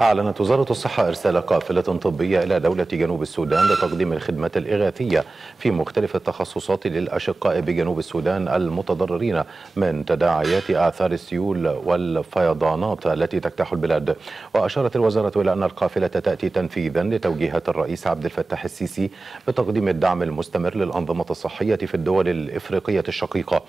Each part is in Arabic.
أعلنت وزارة الصحة إرسال قافلة طبية إلى دولة جنوب السودان لتقديم الخدمات الإغاثية في مختلف التخصصات للأشقاء بجنوب السودان المتضررين من تداعيات آثار السيول والفيضانات التي تجتاح البلاد. وأشارت الوزارة إلى أن القافلة تأتي تنفيذا لتوجيهات الرئيس عبد الفتاح السيسي بتقديم الدعم المستمر للأنظمة الصحية في الدول الإفريقية الشقيقة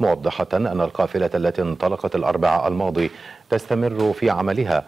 موضحة أن القافلة التي انطلقت الأربعاء الماضي تستمر في عملها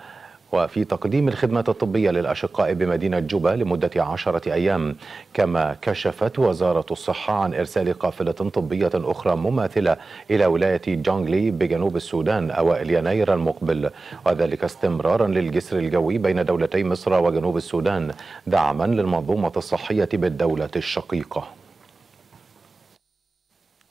وفي تقديم الخدمات الطبية للأشقاء بمدينة جوبا لمدة عشرة أيام كما كشفت وزارة الصحة عن إرسال قافلة طبية أخرى مماثلة إلى ولاية جونغلي بجنوب السودان أوائل يناير المقبل وذلك استمرارا للجسر الجوي بين دولتي مصر وجنوب السودان دعما للمنظومة الصحية بالدولة الشقيقة.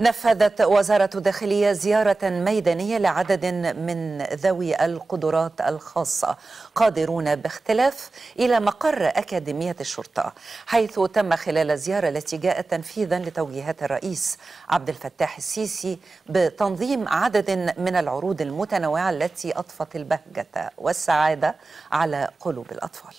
نفذت وزارة الداخلية زيارة ميدانية لعدد من ذوي القدرات الخاصة. قادرون باختلاف إلى مقر أكاديمية الشرطة حيث تم خلال الزيارة التي جاءت تنفيذا لتوجيهات الرئيس عبد الفتاح السيسي بتنظيم عدد من العروض المتنوعة التي أضفت البهجة والسعادة على قلوب الأطفال.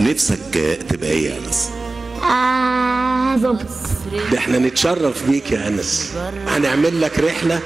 نفسك تبقى إيه يا أنس؟ آه ظبط ده إحنا نتشرف بيك يا أنس. هنعمل لك رحلة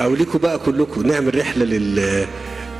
أو ليكوا بقى كلكم نعمل رحلة لل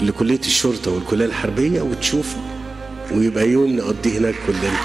لكلية الشرطة والكلية الحربية وتشوفوا ويبقى يوم نقضيه هناك كلنا.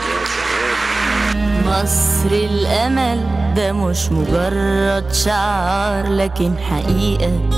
مصر الأمل ده مش مجرد شعار لكن حقيقة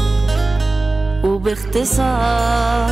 وباختصار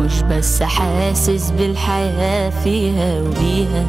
مش بس حاسس بالحياة فيها وبيها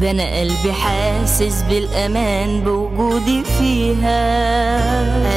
ده أنا قلبي حاسس بالأمان بوجودي فيها.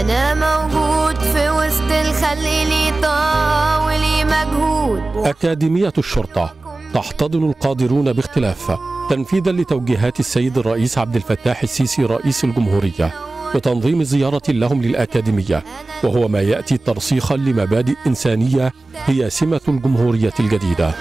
أنا موجود في وسط الخلق ليه طاقة وليه مجهود. أكاديمية الشرطة تحتضن القادرون باختلاف تنفيذا لتوجيهات السيد الرئيس عبد الفتاح السيسي رئيس الجمهورية. بتنظيم زيارة لهم للأكاديمية وهو ما يأتي ترسيخا لمبادئ إنسانية هي سمة الجمهورية الجديدة.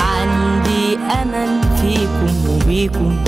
عندي أمل فيكم وبيكم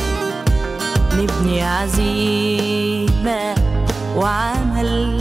نبني عزيمة وعمل.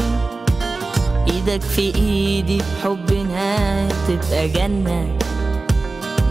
إيدك في إيدي بحبنا تبقى جنة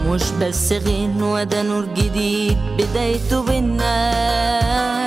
مش بس غنوة ده نور جديد بدايته بينا.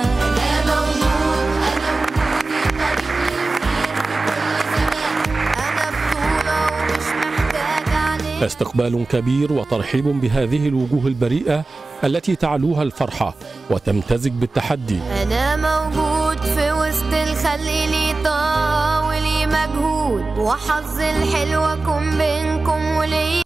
عليك استقبال كبير وترحيب بهذه الوجوه البريئة التي تعلوها الفرحة وتمتزج بالتحدي. أنا موجود في وسط الخلق ليه طاقة وليه مجهود وحظ الحلو أكون بينكم وليه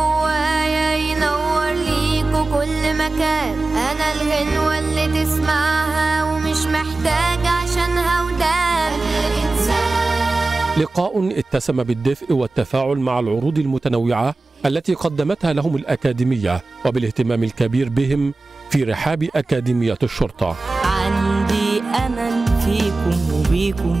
لقاء اتسم بالدفء والتفاعل مع العروض المتنوعة التي قدمتها لهم الأكاديمية وبالاهتمام الكبير بهم في رحاب أكاديمية الشرطة. عندي أمل فيكم وبيكم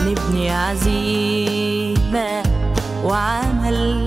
نبني عزيمة وعمل.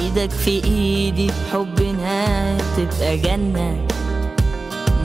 إيدك في إيدي بحبنا تبقى جنة.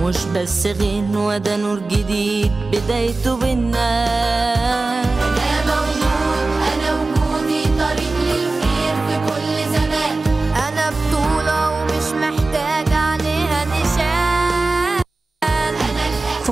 مش بس غنوة ده نور جديد بدايته بينا.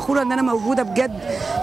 فخوره ان أنا موجوده بجد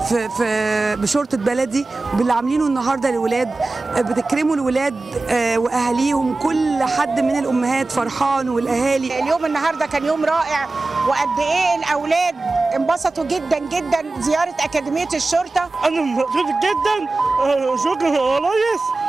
في في بشرطه بلدي باللي عاملينه النهارده للولاد بتكرموا الولاد آه، واهاليهم كل حد من الامهات فرحان والاهالي. اليوم النهارده كان يوم رائع وقد إيه الاولاد انبسطوا جدا جدا. زيارة أكاديمية الشرطة. أنا مبسوط جدا. آه، شكرا يا ريس.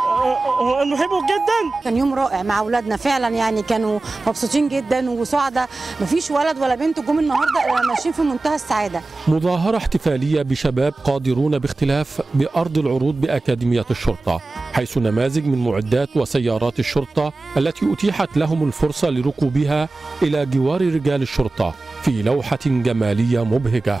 بحبه جدا. كان يوم رائع مع أولادنا فعلا يعني كانوا مبسوطين جدا وسعداء. مفيش ولد ولا بنت جم النهارده ماشيين في منتهى السعادة. مظاهرة احتفالية بشباب قادرون باختلاف بأرض العروض بأكاديمية الشرطة حيث نماذج من معدات وسيارات الشرطة التي أتيحت لهم الفرصة لركوبها إلى جوار رجال الشرطة في لوحة جمالية مبهجة.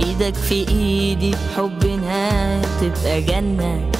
إيدك في إيدي بحبنا تبقى جنة.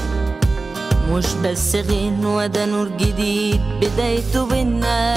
مش بس غين ودا نور جديد بدايته بينا.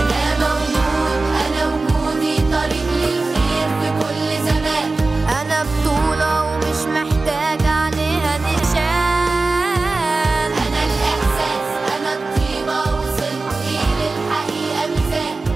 أنا وجودي طريق للخير في كل زمان. أنا بطولة ومش محتاجة عليها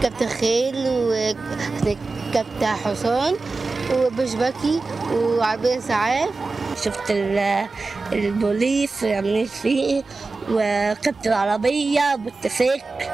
كابتن خيل وكابتن حصان وبشبكي وعربية سعاف شفت ال- البوليس عاملين فيه وركبت العربية بالتفاك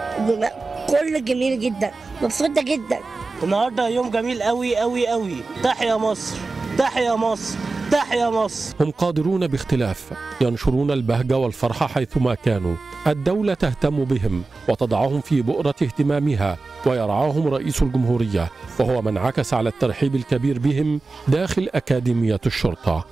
كل جميل جدا مبسوطة جدا. النهارده يوم جميل قوي قوي قوي تحيا مصر تحيا مصر تحيا مصر. هم قادرون باختلاف ينشرون البهجة والفرحة حيثما كانوا. الدولة تهتم بهم وتضعهم في بؤرة اهتمامها ويرعاهم رئيس الجمهورية وهو من عكس على الترحيب الكبير بهم داخل أكاديمية الشرطة.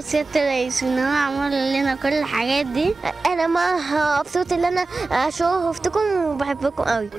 سيادة الرئيس ان هو عمل لنا كل الحاجات دي. أنا ما مبسوط إن أنا شوفتكم وبحبكم قوي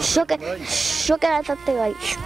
شكرا شكرا يا سيادة الرئيس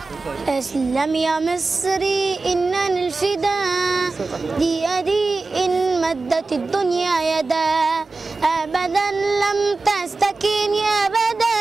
أسلم يا مصري انني الفداء دي ادي إن مدت الدنيا يدا. ابدا لم تستكين ابدا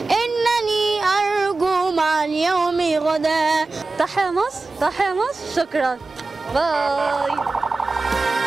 إنني أرجو مع اليوم غدا. تحيا مصر تحيا مصر شكرا. Bye.